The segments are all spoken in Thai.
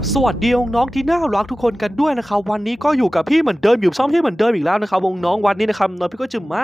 บสวัสดีน้องที่น่ารักทุกคนกันด้วยนะครับวันนี้ก็อยู่กับพี่เหมือนเดิมอยู่ช่องพี่เหมือนเดิมอีกแล้วนะครับวงน้องวันนี้นะครับน้องพี่ก็จะมา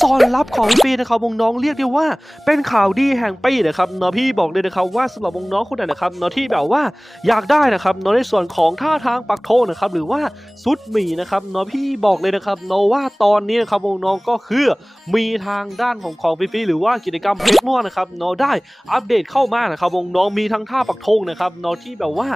สอนรับของฟรีนะครับวงน้องเรียกได้ว่า เป็นข่าวดีแห่งปีนะครับน้องพี่บอกเลยนะครับว่าสำหรับวงน้องคนไหนนะครับน้องที่แบบว่าอยากได้นะครับน้องในส่วนของท่าทางปักโทนะครับหรือว่าซุดหมีนะครับน้องพี่บอกเลยนะครับน้องว่าตอนนี้นะครับวงน้องก็คือมีทางด้านของของฟรีหรือว่ากิจกรรมเพชรม่วงนะครับน้องได้อัปเดตเข้ามานะครับวงน้องมีทั้งท่าปักธงนะครับน้องที่แบบว่า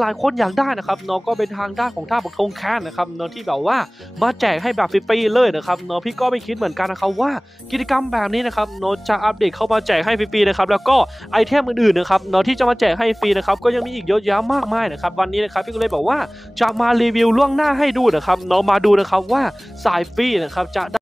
หลายคนอยากได้นะครับน้องก็เป็นทางด้านของท่าปักธงแค้นนะครับน้องที่แบบว่ามาแจกให้แบบฟรีๆเลยนะครับน้องพี่ก็ไม่คิดเหมือนกันนะครับว่ากิจกรรมแบบนี้นะครับน้องจะอัปเดตเข้ามาแจกให้ฟรีๆนะครับแล้วก็ไอเทมอื่นๆนะครับน้องที่จะมาแจกให้ฟรีนะครับก็ยังมีอีกเยอะแยะมากมายนะครับวันนี้นะครับพี่ก็เลยบอกว่าจะมารีวิวล่วงหน้าให้ดูนะครับน้องมาดูนะครับว่าสายฟรีนะครับจะได้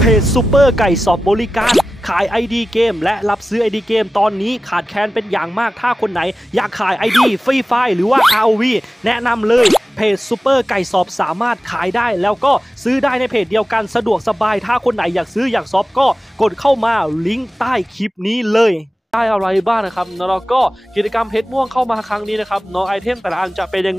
เพจซูเปอร์ไก่สอบบริการ ขาย ID เกม และรับซื้อ ID เกม ตอนนี้ขาดแคลนเป็นอย่างมากถ้าคนไหน อยากขาย ID Free Fire หรือว่า ROV แนะนำเลยเพจซูเปอร์ไก่สอบสามารถขายได้ แล้วก็ซื้อได้ในเพจเดียวกันสะดวกสบายถ้าคนไหนอยากซื้ออยากซอบก็กดเข้ามาลิงก์ใต้คลิปนี้เลย ได้อะไรบ้างนะครับแล้วก็กิจกรรมเพชรม่วงเข้ามาครั้งนี้นะครับน้องไอเทมแต่ละอันจะเป็นยัง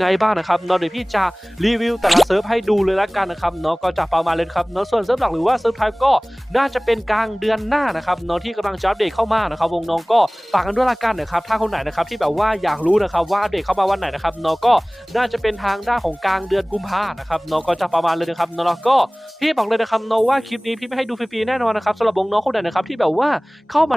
ไงบ้างนะครับน้องเดี๋ยวพี่จะรีวิวแต่ละเซิร์ฟให้ดูเลยละกันนะครับน้องก็จะประมาณเลยครับน้องส่วนเซิร์ฟหลักหรือว่าเซิร์ฟไทยก็น่าจะเป็นกลางเดือนหน้านะครับน้องที่กำลังจะอัปเดตเข้ามานะครับวงน้องก็ฝากกันด้วยละกันนะครับถ้าคนไหนนะครับที่แบบว่าอยากรู้นะครับว่าอัปเดตเข้ามาวันไหนนะครับน้องก็น่าจะเป็นทางด้านของกลางเดือนกุมภานะครับน้องก็จะประมาณเลยนะครับน้องก็พี่บอกเลยนะครับน้องว่าคลิปนี้พี่ไม่ให้ดูฟรีๆแน่นอนนะครับสำหรับวงน้องคนไหนนะครับที่แบบว่าเข้ามา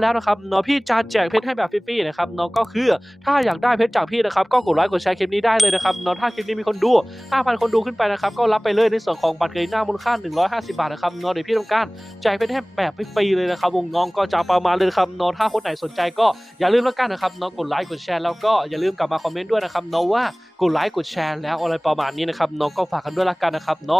แล้วนะครับน้องพี่จะแจกเพชรให้แบบฟรีๆนะครับน้องก็คือถ้าอยากได้เพชรจากพี่นะครับก็กดไลค์กดแชร์คลิปนี้ได้เลยนะครับน้องถ้าคลิปนี้มีคนดู 5,000 คนดูขึ้นไปนะครับก็รับไปเลยในส่วนของบัตรเครดิตหน้ามูลค่า 150 บาทนะครับน้องเดี๋ยวพี่ต้องการแจกเพชรให้แบบฟรีๆเลยนะครับวงน้องก็จะประมาณเลยนะครับน้องถ้าคนไหนสนใจก็อย่าลืมแล้วกันนะครับน้องกดไลค์กดแชร์แล้วก็อย่าลืมกลับมาคอมเมนต์ด้วยนะครับน้องว่ากดไลค์กดแชร์แล้วอะไรประมาณนี้นะครับน้องก็ฝากกันด้วยละกันนะครับน้อง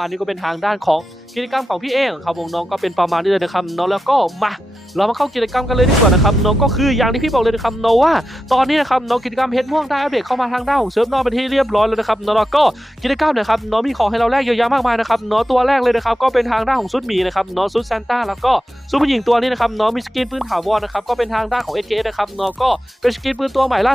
อันนี้ก็เป็นทางด้านของกิจกรรมของพี่เองครับวงน้องก็เป็นประมาณนี้เลยนะครับน้องแล้วก็มา เรามาเข้ากิจกรรมกันเลยดีกว่านะครับน้องก็คืออย่างที่พี่บอกเลยนะครับน้องว่า ตอนนี้นะครับน้องกิจกรรมเพชรม่วงได้อัปเดตเข้ามาทางด้านของเซิร์ฟนอกเป็นที่เรียบร้อยแล้วนะครับน้องแล้วก็กิจกรรมนะครับน้องมีของให้เราแลกเยอะแยะมากมายนะครับน้องตัวแรกเลยนะครับก็เป็นทางด้านของชุดหมีนะครับน้องชุดซานต้าแล้วก็ชุดผู้หญิงตัวนี้นะครับน้องมีสกินปืนถาวรนะครับก็เป็นทางด้านของ SKS นะครับน้องก็เป็นสกินปืนตัวใหม่ล่า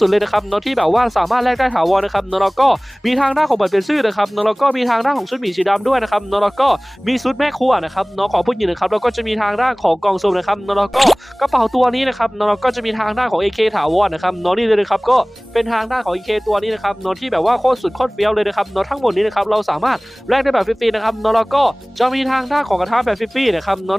สุดเลยนะครับน้องที่แบบว่าสามารถแลกได้ถาวรนะครับน้องแล้วก็มีทางด้านของบัตรเปลี่ยนชื่อนะครับน้องแล้วก็มีทางด้านของชุดหมีสีดำด้วยนะครับน้องแล้วก็มีชุดแม่ครัวนะครับน้องของผู้หญิงนะครับแล้วก็จะมีทางด้านของกองโซมนะครับน้องแล้วก็กระเป๋าตัวนี้นะครับน้องก็จะมีทางด้านของ AK ถาวรนะครับน้องนี่เลยนะครับก็เป็นทางด้านของ AK ตัวนี้นะครับน้องที่แบบว่าโคตรสุดโคตรเฟี้ยวเลยนะครับน้องทั้งหมดนี้นะครับเราสามารถแลกได้แบบฟรีๆนะครับน้องแล้วก็จะมีทางด้านของกระทะแบบฟรีๆนะครับน้อง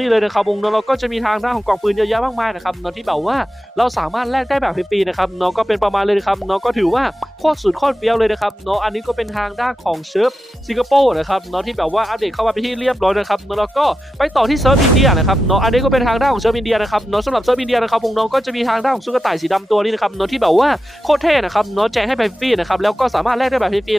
นี่เลยนะครับวงน้องเราก็จะมีทางด้านของกล่องปืนเยอะแยะมากมายนะครับน้องที่แบบว่าเราสามารถแลกได้แบบฟรีๆนะครับน้องก็เป็นประมาณเลยนะครับน้องก็ถือว่าโคตรสุดโคตรเฟี้ยวเลยนะครับน้องอันนี้ก็เป็นทางด้านของเซิร์ฟสิงคโปร์นะครับน้องที่แบบว่าอัปเดตเข้ามาเป็นที่เรียบร้อยนะครับนอแล้วก็ไปต่อที่เซิร์ฟอินเดียนะครับนออันนี้ก็เป็นทางด้านของเซิร์ฟอินเดียียนะครับเน้องสำหรับเซิร์ฟอินเดียนะครับวงน้องก็จะมีทางด้านของชุดกระต่ายสีดำตัวนี้นะครับเน้องที่แบบว่าโคตรเท่นะครับเน้องแจกให้แบบฟรีนะครับแล้วก็สามารถแลกได้แบบฟรี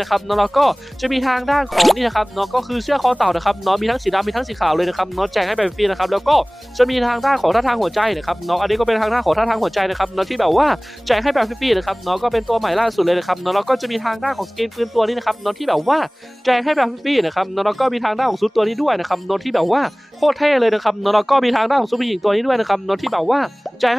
นะครับเน้องแล้วก็จะมีทางด้านของนี่นะครับเน้องก็คือเสื้อคอเต่านะครับเน้องมีทั้งสีดำมีทั้งสีขาวเลยนะครับเน้องแจกให้แบบฟรีนะครับแล้วก็จะมีทางด้านของท่าทางหัวใจนะครับเน้องอันนี้ก็เป็นทางด้านของท่าทางหัวใจนะครับเน้องที่แบบว่าแจกให้แบบฟรีนะครับเน้องก็เป็นตัวใหม่ล่าสุดเลยนะครับเน้องแล้วก็จะมีทางด้านของสกินปืนตัวนี้นะครับเน้องที่แบบว่าแจกให้แบบฟรีนะครับเน้องแล้วก็มีทางด้านของชุดตัวนี้ด้วยนะครับเน้องที่แบบว่าโคตรเท่เลยนะครับเน้องแล้วก็มีทางด้านของซุปเปอร์หญิงตัวนี้ด้วยนะครับน้องที่แบบว่าแจกใ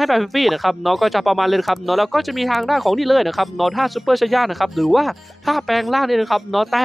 ห้แบบฟรีๆนะครับน้องก็จะประมาณเลยนะครับน้องแล้วก็จะมีทางด้านของนี่เลยนะครับน้องท่าซุปเปอร์ไซย่านะครับหรือว่าท่าแปลงร่างนี่นะครับน้องแต่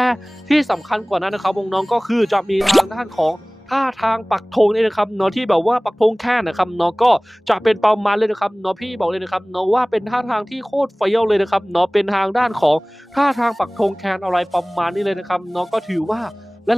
ที่สำคัญกว่านั้นนะครับวงน้องก็คือจะมีทางด้านของท่าทางปักธงนี่นะครับเนาะที่แบบว่าปักธงแคลนนะครับเนาะก็จะเป็นประมาณเลยนะครับเนาะพี่บอกเลยนะครับเนาะว่าเป็นท่าทางที่โคตรเฟี้ยวเลยนะครับเนาะเป็นทางด้านของท่าทางปักธงแคนอะไรประมาณนี้เลยนะครับเนาะก็ถือว่า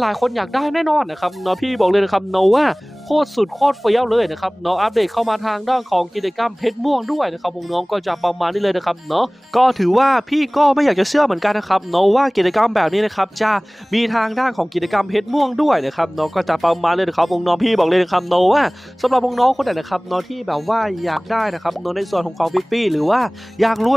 หลายๆคนอยากได้แน่นอนนะครับเนาะพี่บอกเลยนะครับเนาะว่าโคตรสุดโคตรเฟี้ยวเลยนะครับเนาะอัปเดตเข้ามาทางด้านของกิจกรรมเพชรม่วงด้วยนะครับวงน้องก็จะประมาณนี้เลยนะครับเนาะก็ถือว่าพี่ก็ไม่อยากจะเชื่อเหมือนกันนะครับเนาะว่ากิจกรรมแบบนี้นะครับจะมีทางด้านของกิจกรรมเพชรม่วงด้วยนะครับน้องก็จะประมาณเลยนะครับวงน้องพี่บอกเลยนะครับโนว่าสำหรับวงน้องคนไหนนะครับน้องที่แบบว่าอยากได้นะครับน้องในส่วนของของฟิฟี่หรือว่าอยากรู้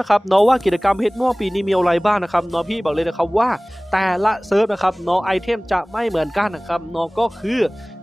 นะครับน้องว่ากิจกรรมเพชรม่วงปีนี้มีอะไรบ้างนะครับน้องพี่บอกเลยนะครับว่าแต่ละเซิร์ฟนะครับน้องไอเทมจะไม่เหมือนกันนะครับน้องก็คือ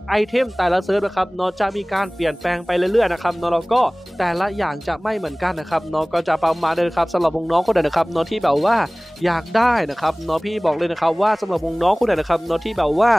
ไอเทมแต่ละเซิร์ฟนะครับเนาะจะมีการเปลี่ยนแปลงไปเรื่อยๆนะครับเนาะแล้วก็แต่ละอย่างจะไม่เหมือนกันนะครับเนาะก็จะประมาณเลยนครับสำหรับวงน้องคนไหนนะครับเนาะที่แบบว่าอยากได้นะครับเนาะพี่บอกเลยนะครับว่าสำหรับวงน้องคนไหนนะครับเนาะที่แบบว่า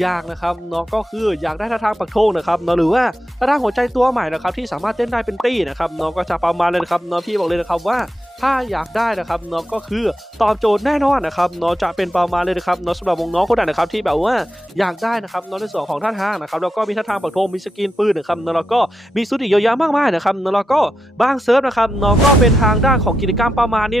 อยากนะครับเนาะก็คืออยากได้ท่าทางปักธงนะครับเนาะหรือว่าท่าทางหัวใจตัวใหม่นะครับที่สามารถเต้นได้เป็นตี้นะครับเนาะก็จะประมาณเลยนะครับเนาะพี่บอกเลยนะครับว่า ถ้าอยากได้นะครับเนาะก็คือตอบโจทย์แน่นอนนะครับเนาะจะเป็นประมาณเลยนะครับเนาะสำหรับวงน้องคนไหนนะครับที่แบบว่าอยากได้นะครับเนาะในส่วนของท่าทางนะครับแล้วก็มีท่าทางปักธงมีสกินปืนนะครับเนาะแล้วก็มีชุดอีกเยอะแยะมากมายนะครับเนาะแล้วก็บางเซิร์ฟนะครับเนาะก็เป็นทางด้านของกิจกรรมประมาณนี้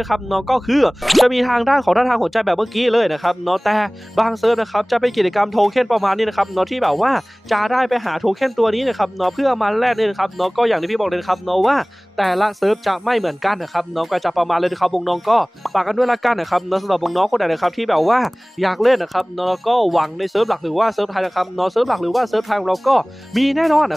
นะครับเนาะก็คือจะมีทางด้านของท่าทางหัวใจแบบเมื่อกี้เลยนะครับเนาะแต่บางเซิร์ฟนะครับจะเป็นกิจกรรมโทเค็นประมาณนี้นะครับเนาะที่แบบว่าจะได้ไปหาโทเค็นตัวนี้นะครับเนาะเพื่อมาแลกเนี่ยนะครับเนาะก็อย่างที่พี่บอกเลยครับเนาะว่าแต่ละเซิร์ฟจะไม่เหมือนกันนะครับน้องก็จะประมาณเลยนะครับวงน้องก็ฝากกันด้วยละกันนะครับน้องสำหรับวงน้องคนไหนนะครับที่แบบว่าอยากเล่นนะครับน้องแล้วก็หวังในเซิร์ฟหลักหรือว่าเซิร์ฟไทยนะครับน้องเซิร์ฟหลักหรือว่าเซิร์ฟไทยของเราก็มีแน่นอนน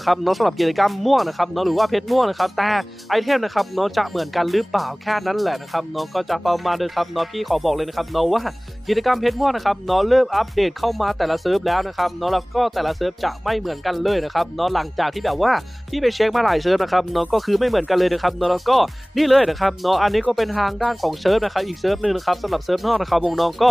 ะครับน้องสำหรับกิจกรรมม่วงนะครับน้องหรือว่าเพชรม่วงนะครับแต่ไอเทมนะครับน้องจะเหมือนกันหรือเปล่าแค่นั้นแหละนะครับน้องก็จะประมาณเลยครับน้องพี่ขอบอกเลยนะครับน้องว่า กิจกรรมเพชรม่วงนะครับเนาะเริ่มอัปเดตเข้ามาแต่ละเซิร์ฟแล้วนะครับเนาะแล้วก็แต่ละเซิร์ฟจะไม่เหมือนกันเลยนะครับเนาะหลังจากที่แบบว่าที่ไปเช็คมาหลายเซิร์ฟนะครับเนาะก็คือไม่เหมือนกันเลยนะครับเนาะแล้วก็นี่เลยนะครับเนาะอันนี้ก็เป็นทางด้านของเซิร์ฟนะครับอีกเซิร์ฟหนึ่งนะครับสำหรับเซิร์ฟนอกนะครับวงน้องก็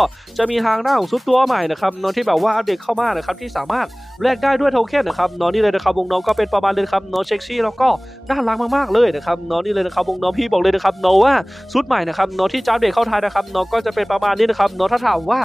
จะมีทางด้านของชุดตัวใหม่นะครับเนาะที่แบบว่าอัปเดตเข้ามานะครับที่สามารถแลกได้ด้วยโทเค็นนะครับเนาะนี่เลยนะครับวงน้องก็เป็นประมาณเลยครับเนาะเซ็กซี่แล้วก็น่ารักมากๆเลยนะครับเนาะนี่เลยนะครับวงน้องพี่บอกเลยนะครับเนาะว่าชุดใหม่นะครับเนาะที่จะอัปเดตเข้าไทยนะครับเนาะก็จะเป็นประมาณนี้นะครับเนาะถ้าถามว่า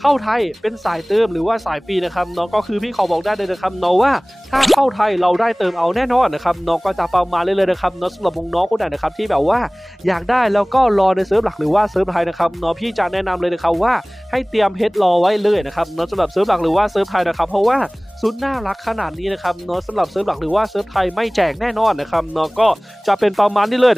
เข้าไทยเป็นสายเติมหรือว่าสายฟรีนะครับน้องก็คือพี่ขอบอกได้เลยนะครับน้องว่าถ้าเข้าไทยเราได้เติมเอาแน่นอนนะครับน้องก็จะประมาณเลยเลยนะครับน้องสำหรับวงน้องคนไหนนะครับที่แบบว่าอยากได้แล้วก็รอในเซิร์ฟหลักหรือว่าเซิร์ฟไทยนะครับน้องพี่จะแนะนำเลยนะครับว่าให้เตรียมเพชรรอไว้เลยนะครับน้องสำหรับเซิร์ฟหลักหรือว่าเซิร์ฟไทยนะครับเพราะว่า ชุดน่ารักขนาดนี้นะครับเนาะสำหรับเซิร์ฟหลักหรือว่าเซิร์ฟไทยไม่แจกแน่นอนนะครับเนาะก็จะเป็นประมาณนี้เลย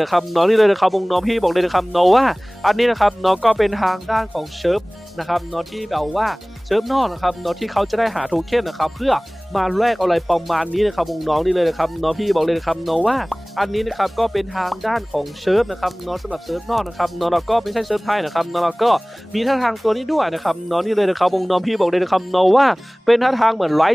นะครับเนาะนี่เลยนะครับวงน้องพี่บอกเลยนะครับเนาะว่า อันนี้นะครับเนาะก็เป็นทางด้านของเซิร์ฟนะครับเนาะที่แบบว่าเซิร์ฟนอกนะครับเนาะที่เขาจะได้หาโทเค็นนะครับเพื่อมาแลกอะไรประมาณนี้นะครับวงน้องนี่เลยนะครับเนาะพี่บอกเลยนะครับเนาะว่า อันนี้นะครับก็เป็นทางด้านของเซิร์ฟนะครับนาะสำหรับเซิร์ฟนอกนะครับนาะแล้วก็ไม่ใช่เซิร์ฟไทยนะครับนาะแล้วก็มีท่าทางตัวนี้ด้วยนะครับนาะนี่เลยนะครับวงน้องพี่บอกเลยนะครับนาะว่าเป็นท่าทางเหมือนไร้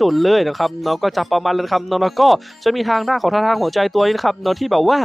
สุดเลยนะครับนาะก็จะประมาณเลยนะครับนาะแล้วก็จะมีทางด้านของท่าทางหัวใจตัวนี้นะครับนาะที่แบบว่า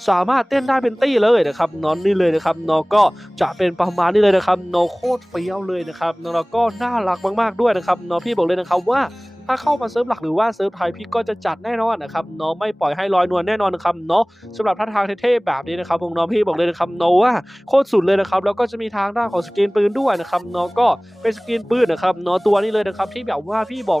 สามารถเต้นได้เป็นตี้เลยนะครับนาะนี่เลยนะครับนาะก็จะเป็นประมาณนี้เลยนะครับนาะโคตรเฟี้ยวเลยนะครับนาะแล้วก็น่ารักมากๆด้วยนะครับนาะพี่บอกเลยนะครับว่า ถ้าเข้ามาเซิร์ฟหลักหรือว่าเซิร์ฟไทยพี่ก็จะจัดแน่นอนนะครับเนาะไม่ปล่อยให้ลอยนวลแน่นอนนะครับเนาะสำหรับท่าทางเท่ๆแบบนี้นะครับผมเนาะพี่บอกเลยนะครับเนาะว่าโคตรสุดเลยนะครับแล้วก็จะมีทางด้านของสกินปืนด้วยนะครับเนาะก็เป็นสกินปืนนะครับเนาะตัวนี้เลยนะครับที่แบบว่าพี่บอก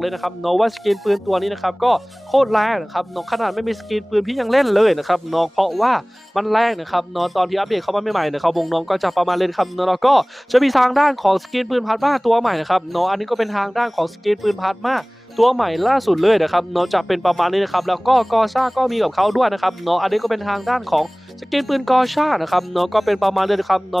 เลยนะครับเนาะว่าสกินปืนตัวนี้นะครับก็โคตรแรงนะครับเนาะขนาดไม่มีสกินปืนพี่ยังเล่นเลยนะครับเนาะเพราะว่ามันแรงนะครับเนาะตอนที่อัปเดตเข้ามาใหม่ๆนะครับวงน้องก็จะประมาณเลยนะครับเนาะแล้วก็จะมีทางด้านของสกินปืนพาร์ทมาตัวใหม่นะครับเนาะอันนี้ก็เป็นทางด้านของสกินปืนพาร์ทมาตัวใหม่ล่าสุดเลยนะครับเนาะจะเป็นประมาณนี้นะครับแล้วก็ Groza ก็มีกับเขาด้วยนะครับเนาะอันนี้ก็เป็นทางด้านของ สกินปืน Groza นะครับเนาะก็เป็นประมาณเลยนะครับเนา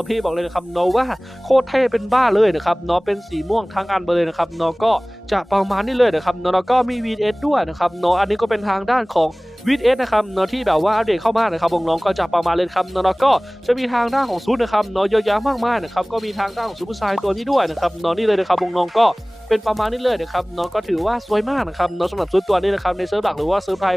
ะพี่บอกเลยนะครับเนาะว่าโคตรเท่เป็นบ้าเลยนะครับเนาะเป็นสีม่วงทั้งอันไปเลยนะครับเนาะก็จะประมาณนี้เลยนะครับเนาะแล้วก็มี VS ด้วยนะครับเนาะอันนี้ก็เป็นทางด้านของ VS นะครับเนาะที่แบบว่าอัปเดตเข้ามานะครับวงน้องก็จะประมาณเลยครับเนาะแล้วก็จะมีทางด้านของชุดนะครับเนาะเยอะแยะมากมายนะครับก็มีทางด้านของซูเปอร์ไซน์ตัวนี้ด้วยนะครับเนาะนี่เลยนะครับวงน้องก็เป็นประมาณนี้เลยนะครับเนาะก็ถือว่าสวยมากนะครับเนาะสำหรับชุดตัวนี้นะครับในเซิร์ฟหลักหรือว่าเซิร์ฟไทย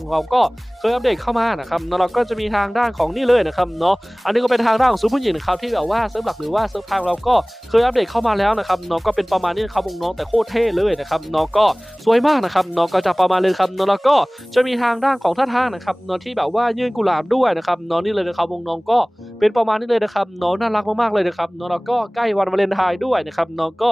ของเราก็เคยอัปเดตเข้ามานะครับเนาะเราก็จะมีทางด้านของนี่เลยนะครับเนาะอันนี้ก็เป็นทางด้านของชุดผู้หญิงนะครับที่แบบว่าเซิร์ฟหลักหรือว่าเซิร์ฟไทยของเราก็เคยอัปเดตเข้ามาแล้วนะครับเนาะก็เป็นประมาณนี้นะครับวงน้องแต่โคตรเท่เลยนะครับเนาะก็สวยมากนะครับเนาะก็จะประมาณเลยครับเนาะแล้วก็จะมีทางด้านของท่าทางนะครับเนาะที่แบบว่ายื่นกุหลาบด้วยนะครับเนาะนี่เลยนะครับวงน้องก็เป็นประมาณนี้เลยนะครับเนาะน่ารักมากๆเลยนะครับเนาะแล้วก็ใกล้วันวาเลนไทน์ด้วยนะครับเนาะก็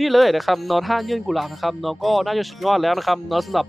นี่เลยนะครับเนาะท่ายื่นกุหลาบนะครับเนาะก็น่าจะสุดยอดแล้วนะครับเนาะสำหรับ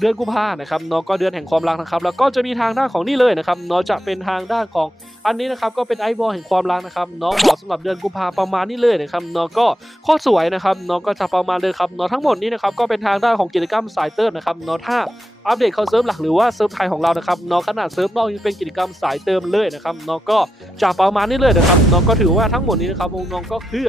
เดือนกุมภานะครับเนาะก็เดือนแห่งความรักนะครับ แล้วก็จะมีทางด้านของนี่เลยนะครับเนาะจะเป็นทางด้านของอันนี้นะครับก็เป็น ice wall แห่งความรักนะครับเนาะเหมาะสำหรับเดือนกุมภาประมาณนี้เลยนะครับเนาะก็โคตรสวยนะครับเนาะก็จะประมาณเลยครับเนาะทั้งหมดนี้นะครับก็เป็นทางด้านของกิจกรรมสายเติร์ดนะครับเนาะถ้า อัปเดตเข้าเซิร์ฟหลักหรือว่าเซิร์ฟไทยของเรานะครับเนาะขนาดเซิร์ฟนอกยังเป็นกิจกรรมสายเติมเลยนะครับเนาะก็จะประมาณนี้เลยนะครับเนาะก็ถือว่าทั้งหมดนี้นะครับวงน้องก็คือ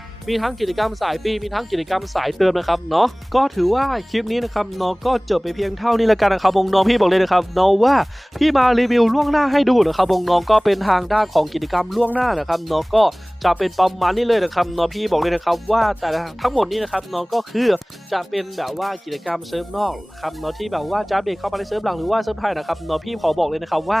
มีทั้งกิจกรรมสายฟรีมีทั้งกิจกรรมสายเติมนะครับเนาะก็ถือว่าคลิปนี้นะครับเนาะก็จบไปเพียงเท่านี้แล้วกันนะครับวงน้องพี่บอกเลยนะครับเนาะว่าพี่มารีวิวล่วงหน้าให้ดูนะครับวงน้องก็เป็นทางด้านของกิจกรรมล่วงหน้านะครับเนาะก็ จะเป็นประมาณนี้เลยนะครับเนาะพี่บอกเลยนะครับว่าแต่ทั้งหมดนี้นะครับเนาะก็คือจะเป็นแบบว่ากิจกรรมเซิร์ฟนอกครับเนาะที่แบบว่าจะอัปเดตเข้ามาในเซิร์ฟหลักหรือว่าเซิร์ฟไทยนะครับเนาะพี่ขอบอกเลยนะครับว่า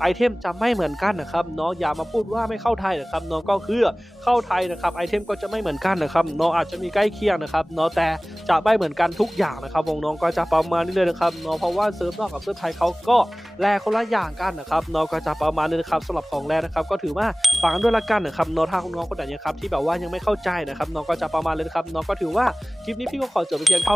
ไอเทมจะไม่เหมือนกันนะครับเนาะอย่ามาพูดว่าไม่เข้าไทยนะครับเนาะก็คือเข้าไทยนะครับไอเทมก็จะไม่เหมือนกันนะครับเนาะอาจจะมีใกล้เคียงนะครับเนาะแต่จะไม่เหมือนกันทุกอย่างนะครับวงน้องก็จะประมาณนี้เลยนะครับเนาะเพราะว่าเซิร์ฟนอกกับเซิร์ฟไทยเขาก็แลคนละอย่างกันนะครับเนาะก็จะประมาณนี้นะครับสำหรับของแรนะครับก็ถือว่าฝากกันด้วยละกันนะครับเนาะถ้าน้องคนไหนนะครับที่แบบว่ายังไม่เข้าใจนะครับน้องก็จะประมาณเลยนะครับน้องก็ถือว่าคลิปนี้พี่ก็ขอจบไปเพียงเท่า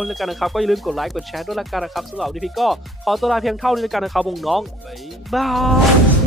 นี้แล้วกันนะครับก็อย่าลืมกดไลค์กดแชร์ด้วยละกันนะครับสำหรับวันนี้พี่ก็ขอตัวลาเพียงเท่านี้แล้วกันนะครับวงน้องบ๊ายบาย